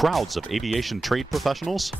crowds of aviation trade professionals,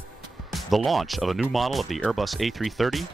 the launch of a new model of the Airbus A330,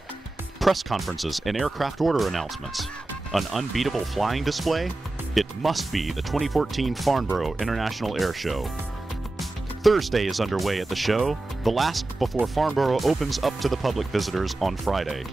press conferences and aircraft order announcements, an unbeatable flying display? It must be the 2014 Farnborough International Air Show. Thursday is underway at the show, the last before Farnborough opens up to the public visitors on Friday.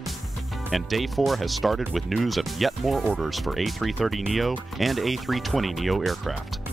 And day four has started with news of yet more orders for A330neo and A320neo aircraft.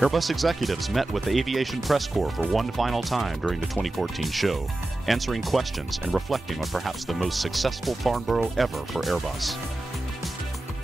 Airbus executives met with the Aviation Press Corps for one final time during the 2014 show, answering questions and reflecting on perhaps the most successful Farnborough ever for Airbus.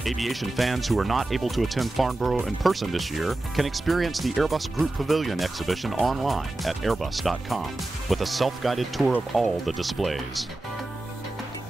Aviation fans who are not able to attend Farnborough in person this year can experience the Airbus Group Pavilion exhibition online at airbus.com with a self-guided tour of all the displays.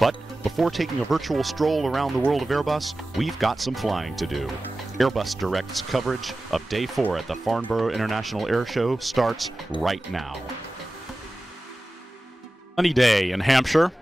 But before taking a virtual stroll around the world of Airbus, we've got some flying to do. Airbus Direct's coverage of Day 4 at the Farnborough International Air Show starts right now. Sunny day in Hampshire.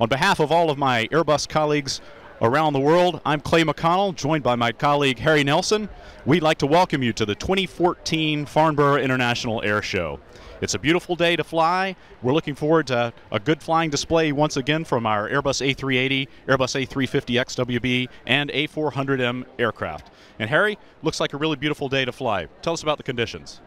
On behalf of all of my Airbus colleagues around the world, I'm Clay McConnell, joined by my colleague Harry Nelson. We'd like to welcome you to the 2014 Farnborough International Air Show. It's a beautiful day to fly. We're looking forward to a good flying display once again from our Airbus A380, Airbus A350 XWB, and A400M aircraft. And Harry, looks like a really beautiful day to fly. Tell us about the conditions.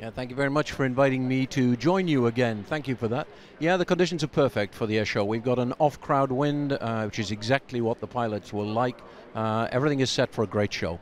Yeah, thank you very much for inviting me to join you again. Thank you for that. Yeah, the conditions are perfect for the air show. We've got an off-crowd wind, uh, which is exactly what the pilots will like. Uh, everything is set for a great show.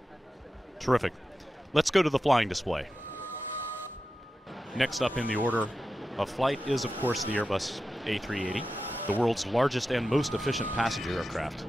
Terrific. Let's go to the flying display. Next up in the order of flight is, of course, the Airbus A380, the world's largest and most efficient passenger aircraft.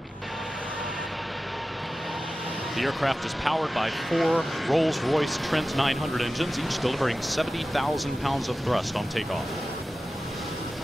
The aircraft is powered by four Rolls-Royce Trent 900 engines, each delivering 70,000 pounds of thrust on takeoff.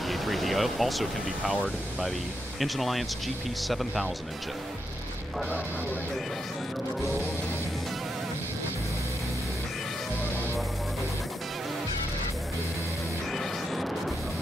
The A380 also can be powered by the Engine Alliance GP7000 engine.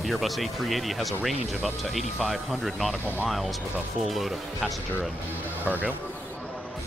The Airbus A380 has a range of up to 8,500 nautical miles with a full load of passenger and cargo.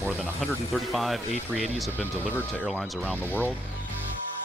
More than 135 A380s have been delivered to airlines around the world.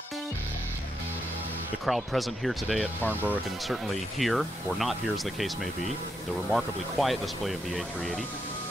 The crowd present here today at Farnborough can certainly hear, or not hear as the case may be, the remarkably quiet display of the A380,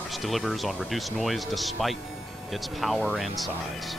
which delivers on reduced noise despite its power and size.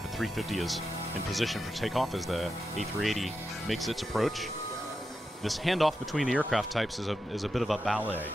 The 350 is in position for takeoff as the A380 makes its approach. This handoff between the aircraft types is a, is a bit of a ballet.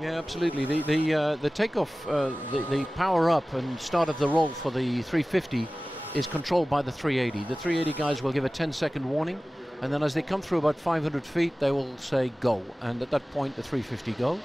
Yeah, absolutely. The the uh, the takeoff, uh, the the power up and start of the roll for the 350 is controlled by the 380. The 380 guys will give a 10 second warning, and then as they come through about 500 feet, they will say go, and at that point the 350 go.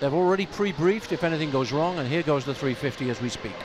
They've already pre-briefed if anything goes wrong, and here goes the 350 as we speak.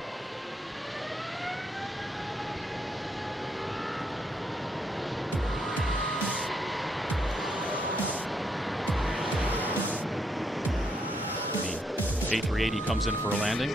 The A380 comes in for a landing.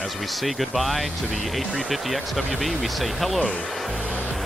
As we say goodbye to the A350 XWB, we say hello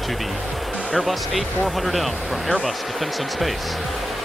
to the Airbus A400M from Airbus Defence and Space.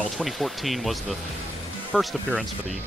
While 2014 was the first appearance for the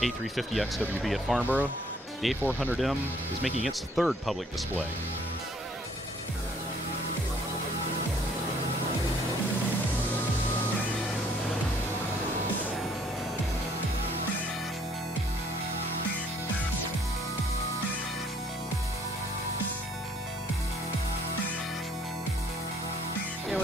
A350 XWB at Farnborough, the A400M is making its third public display.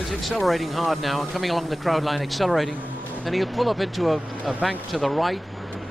He's accelerating hard now, and coming along the crowd line, accelerating. Then he'll pull up into a, a bank to the right.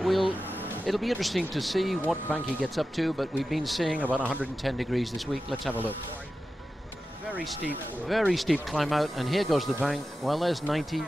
We'll, it'll be interesting to see what bank he gets up to, but we've been seeing about 110 degrees this week. Let's have a look. Very steep, very steep climb out, and here goes the bank. Well, there's 90.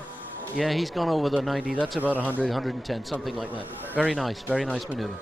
Yeah, he's gone over the 90. That's about 100, 110, something like that. Very nice, very nice maneuver.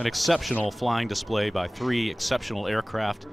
An exceptional flying display by three exceptional aircraft.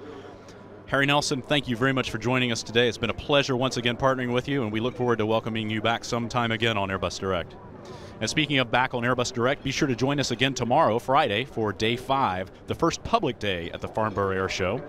Harry Nelson, thank you very much for joining us today. It's been a pleasure once again partnering with you, and we look forward to welcoming you back sometime again on Airbus Direct. And speaking of back on Airbus Direct, be sure to join us again tomorrow, Friday, for day five, the first public day at the Farnborough Air Show.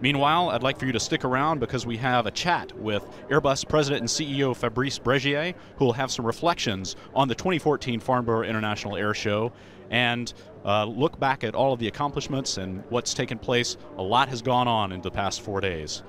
Meanwhile, I'd like for you to stick around because we have a chat with Airbus President and CEO Fabrice Brégier, who will have some reflections on the 2014 Farnborough International Air Show and uh, look back at all of the accomplishments and what's taken place. A lot has gone on in the past four days.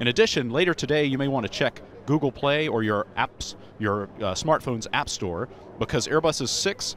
In addition, later today, you may want to check Google Play or your apps, your uh, smartphone's app store, because Airbus's six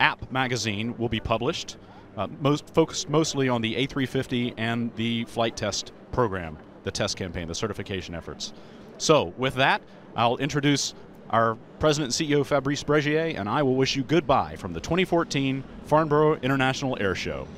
app magazine will be published uh, most focused mostly on the A350 and the flight test program, the test campaign, the certification efforts. So, with that, I'll introduce our President and CEO Fabrice Brégier, and I will wish you goodbye from the 2014 Farnborough International Air Show.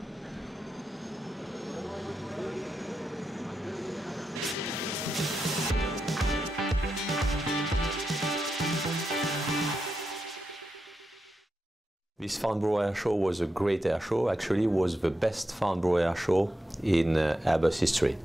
This Farnborough Air Show was a great air show. Actually, was the best Farnborough Air Show in uh, Airbus history.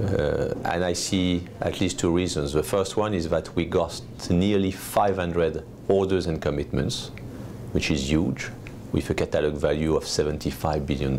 Uh, and I see at least two reasons. The first one is that we got nearly 500 orders and commitments, which is huge, with a catalog value of $75 billion.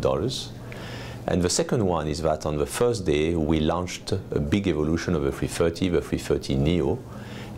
And the second one is that on the first day, we launched a big evolution of the 330, the 330 Neo.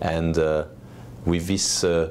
And uh, with this uh,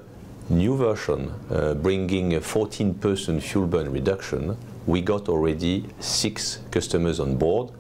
new version uh, bringing a 14% fuel burn reduction, we got already six customers on board.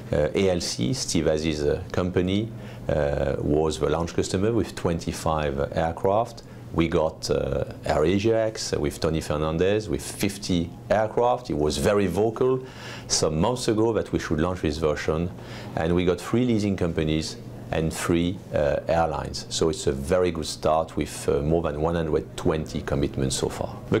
Uh, ALC, Steve Hazy's uh, company, uh, was the launch customer with 25 aircraft. We got uh, AirAsiaX with Tony Fernandes with 50 aircraft. He was very vocal some months ago that we should launch this version. And we got three leasing companies and three uh, airlines. So it's a very good start with uh, more than 120 commitments so far. The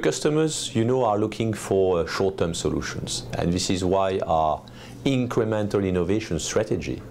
customers, you know, are looking for uh, short-term solutions. And this is why our incremental innovation strategy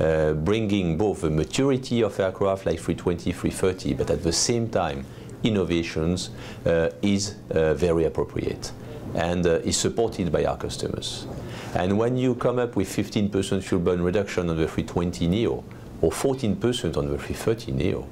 uh, bringing both the maturity of aircraft like 320, 330, but at the same time, innovations uh, is uh, very appropriate and is supported by our customers. And when you come up with 15% fuel burn reduction on the 320 NEO, or 14% on the 330 Neo,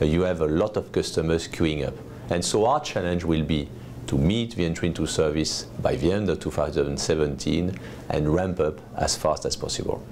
uh, you have a lot of customers queuing up. And so our challenge will be to meet the entry into service by the end of 2017 and ramp up as fast as possible.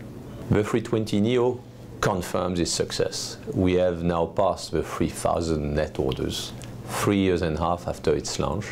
The 320 Neo confirms its success. We have now passed the 3,000 net orders, three years and a half after its launch.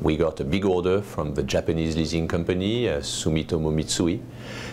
We got a big order from the Japanese leasing company, uh, Sumitomo Mitsui.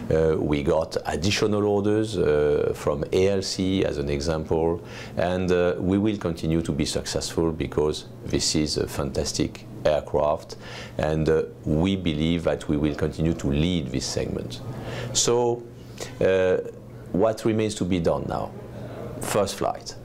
Uh, we got additional orders uh, from ALC as an example, and uh, we will continue to be successful because this is a fantastic aircraft, and uh, we believe that we will continue to lead this segment. So, uh, what remains to be done now? First flight.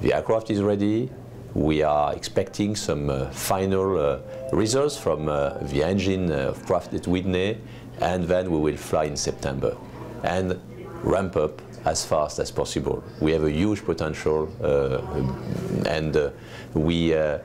The aircraft is ready, we are expecting some uh, final uh, results from uh, the engine of Pratt & Whitney, and then we will fly in September and ramp up as fast as possible. We have a huge potential, uh, and uh, we uh,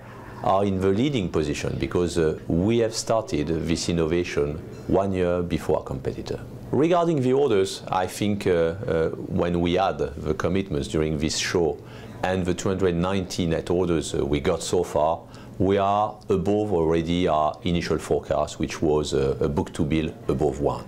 are in the leading position because we have started this innovation one year before our competitor. Regarding the orders, I think when we add the commitments during this show, and the 290 net orders uh, we got so far, we are above already our initial forecast, which was uh, a book-to-bill above one.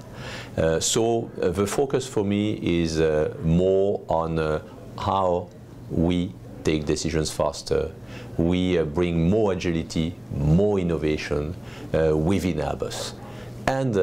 Uh, so uh, the focus for me is uh, more on uh, how we take decisions faster. We bring more agility, more innovation within Airbus. And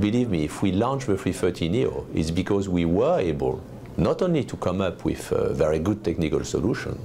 believe me, if we launch the 330 Neo, it's because we were able not only to come up with a very good technical solution,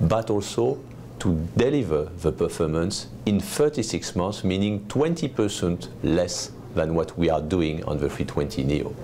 but also to deliver the performance in 36 months, meaning 20% less than what we are doing on the 320 Neo.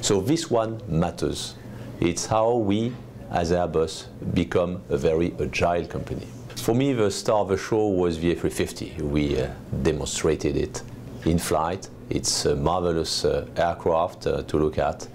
So this one matters. It's how we, as Airbus, become a very agile company. For me, the star of the show was the A350. We uh, demonstrated it in flight it's a marvelous uh, aircraft uh, to look at.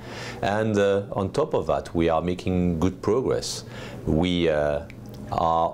And uh, on top of that, we are making good progress. We are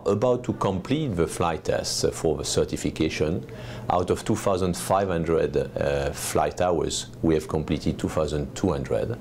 about to complete the flight tests for the certification. Out of 2,500 uh, flight hours, we have completed 2,200.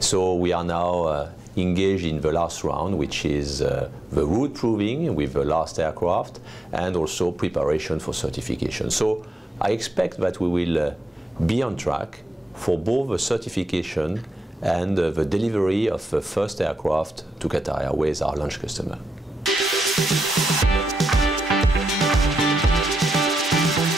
So we are now uh, engaged in the last round, which is uh, the route proving with the last aircraft and also preparation for certification. So I expect that we will uh, be on track for both the certification and uh, the delivery of the first aircraft to Qatar Airways, our launch customer.